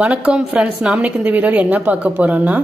வணக்கம் ஃப்ரெண்ட்ஸ் நாம் இன்னைக்கு இந்த வீடியோவில் என்ன பார்க்க போகிறோம்னா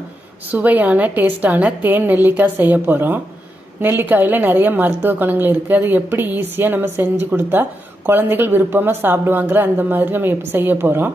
சுவையான டேஸ்டான தேன் நெல்லிக்காய் செய்ய போகிறோம் நெல்லிக்காயில் நிறைய மருத்துவ குணங்கள் இருக்குது அது எப்படி ஈஸியாக நம்ம செஞ்சு கொடுத்தா குழந்தைகள் விருப்பமாக சாப்பிடுவாங்கிற அந்த மாதிரி நம்ம எப்போ செய்ய போகிறோம்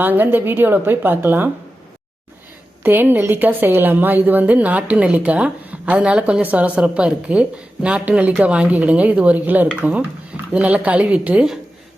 வாங்க இந்த வீடியோவில் போய் பார்க்கலாம். தேன் நெல்லிக்காய் செய்யலாமா? இது வந்து நாட்டு நெல்லிக்காய். அதனால கொஞ்சம் சொர சொரப்பாக இருக்குது நாட்டு நெல்லிக்காய் வாங்கிக்கிடுங்க. இது ஒரு கிலோ இருக்கும். இது நல்லா கழுவிட்டு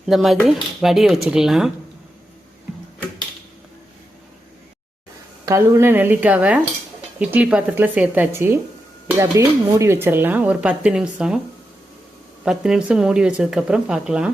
இந்த மாதிரி வடிய வச்சுக்கலாம். கழுவுன நெல்லிக்காவை இட்லி பாத்திரத்தில் சேர்த்தாச்சு. இதை அப்படியே மூடி வச்சிடலாம் ஒரு பத்து நிமிஷம். பத்து நிமிஷம் மூடி வச்சதுக்கப்புறம் பார்க்கலாம்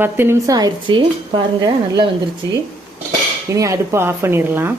பத்து நிமிஷம் ஆயிடுச்சு பாருங்கள் நல்லா வந்துருச்சு. இனி அடுப்பை ஆஃப் பண்ணிடலாம்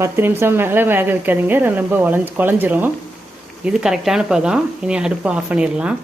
பத்து நிமிஷம் மேலே வேக வைக்காதீங்க. ரொம்ப ஒளஞ்சு குழஞ்சிரும். இது கரெக்டான பதம். இனி அடுப்பை ஆஃப் பண்ணிடலாம்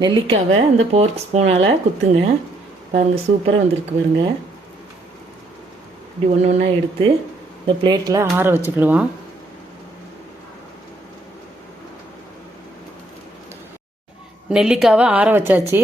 நெல்லிக்காவை இந்த போர்க் ஸ்பூனால் குத்துங்க. பாருங்கள் சூப்பராக வந்திருக்கு பாருங்க. இப்படி ஒன்று ஒன்றா எடுத்து இந்த பிளேட்டில் ஆற வச்சுக்கிடுவோம். நெல்லிக்காவை ஆற வச்சாச்சு.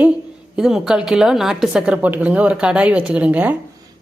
இது முக்கால் கிலோ நாட்டு சர்க்கரை போட்டுக்கிடுங்க. ஒரு கடாய் வச்சுக்கிடுங்க.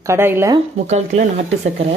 கடாயில் முக்கால் கிலோ நாட்டு சர்க்கரை.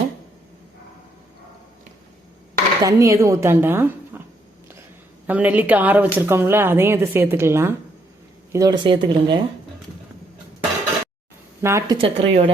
தண்ணி எதுவும் ஊற்றாண்டாம் நம்ம நெல்லிக்காய் ஆற வச்சுருக்கோம்ல அதையும் இது சேர்த்துக்கலாம். இதோடு சேர்த்துக்கிடுங்க. நாட்டு சர்க்கரையோட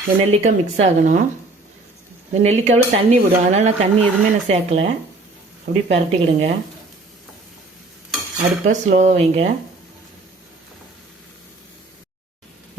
இந்த நெல்லிக்காய் மிக்ஸ் ஆகணும். இந்த நெல்லிக்காவில் தண்ணி விடும். அதனால் நான் தண்ணி எதுவுமே நான் சேர்க்கல. அப்படியே பரட்டிக்கிடுங்க. அடுப்பை ஸ்லோவாக வைங்க.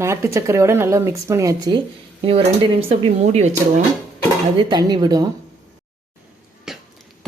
நாட்டு சர்க்கரையோட நல்லா மிக்ஸ் பண்ணியாச்சு. இனி ஒரு ரெண்டு நிமிஷம் அப்படி மூடி வச்சுருவோம். அது தண்ணி விடும்.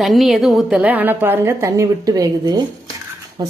தண்ணி எதுவும் ஊற்றலை ஆனால் பாருங்கள் தண்ணி விட்டு வேகுது.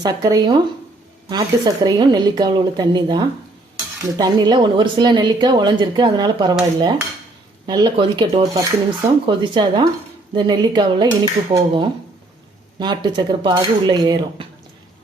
சர்க்கரையும் நாட்டு சர்க்கரையும் நெல்லிக்காவில் உள்ள தண்ணி தான் இந்த தண்ணியில் ஒன்று ஒரு சில நெல்லிக்காய் உழஞ்சிருக்கு அதனால் பரவாயில்ல. நல்லா கொதிக்கட்டும் ஒரு பத்து நிமிஷம் கொதித்தா தான் இந்த நெல்லிக்காவில் இனிப்பு போகும். நாட்டு சக்கரை பாகு உள்ளே ஏறும்.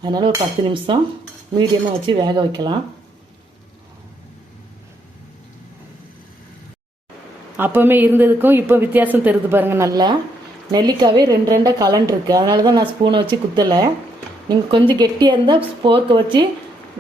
அதனால் ஒரு பத்து நிமிஷம் மீடியமாக வச்சு வேக வைக்கலாம். அப்போவுமே இருந்ததுக்கும் இப்போ வித்தியாசம் தெரியுது பாருங்கள் நல்லா. நெல்லிக்காவே ரெண்டு ரெண்டாக கலண்டிருக்கு. அதனால தான் நான் ஸ்பூனை வச்சு குத்தலை. நீங்கள் கொஞ்சம் கெட்டியாக இருந்தால் ஃபோர்க்கை வச்சு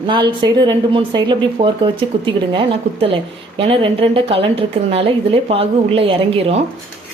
நாலு சைடு ரெண்டு மூணு சைடில் அப்படி ஃபோர்க்கை வச்சு குத்திக்கிடுங்க. நான் குத்தலை. ஏன்னா ரெண்டு ரெண்டாக கலண்டுருக்கிறதுனால இதிலே பாகு உள்ளே இறங்கிரும்.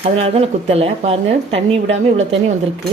அதனால தான் நான் குத்தலை. பாருங்கள் தண்ணி விடாமல் இவ்வளோ தண்ணி வந்திருக்கு.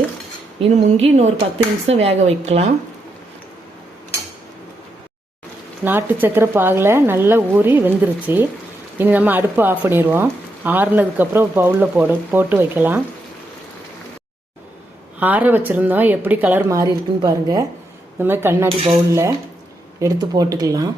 இன்னும் முங்கி இன்னும் ஒரு பத்து நிமிஷம் வேக வைக்கலாம். நாட்டு சக்கரை பாகில் நல்லா ஊறி வெந்துருச்சு. இனி நம்ம அடுப்பு ஆஃப் பண்ணிடுவோம். ஆறுனதுக்கப்புறம் பவுலில் போட போட்டு வைக்கலாம். ஆற வச்சுருந்தோம். எப்படி கலர் மாறி இருக்குன்னு பாருங்கள் இந்த மாதிரி கண்ணாடி பவுலில் எடுத்து போட்டுக்கலாம்.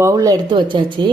பவுலில் எடுத்து வச்சாச்சு.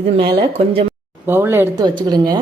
இது மேலே கொஞ்சம் பவுலில் எடுத்து வச்சுக்கிடுங்க.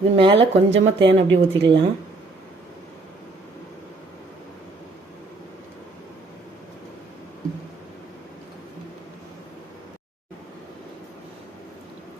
இது மேலே கொஞ்சமாக தேன் அப்படி ஊற்றிக்கலாம்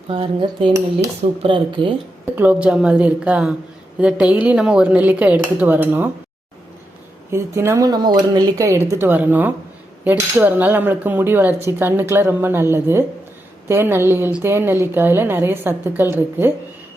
பாருங்கள் தேன் நெல்லி சூப்பராக இருக்குது குலோப்ஜாம் மாதிரி இருக்கா? இதை டெய்லி நம்ம ஒரு நெல்லிக்காய் எடுத்துகிட்டு வரணும். இது தினமும் நம்ம ஒரு நெல்லிக்காய் எடுத்துகிட்டு வரணும். எடுத்துகிட்டு வரனால நம்மளுக்கு முடி வளர்ச்சி கண்ணுக்கெலாம் ரொம்ப நல்லது. தேன் நெல்லிகள் தேன் நெல்லிக்காயில் நிறைய சத்துக்கள் இருக்குது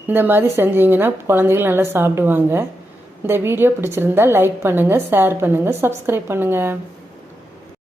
இந்த மாதிரி செஞ்சீங்கன்னா குழந்தைகள் நல்லா சாப்பிடுவாங்க. இந்த வீடியோ பிடிச்சிருந்தா லைக் பண்ணுங்கள் ஷேர் பண்ணுங்கள் சப்ஸ்கிரைப் பண்ணுங்கள்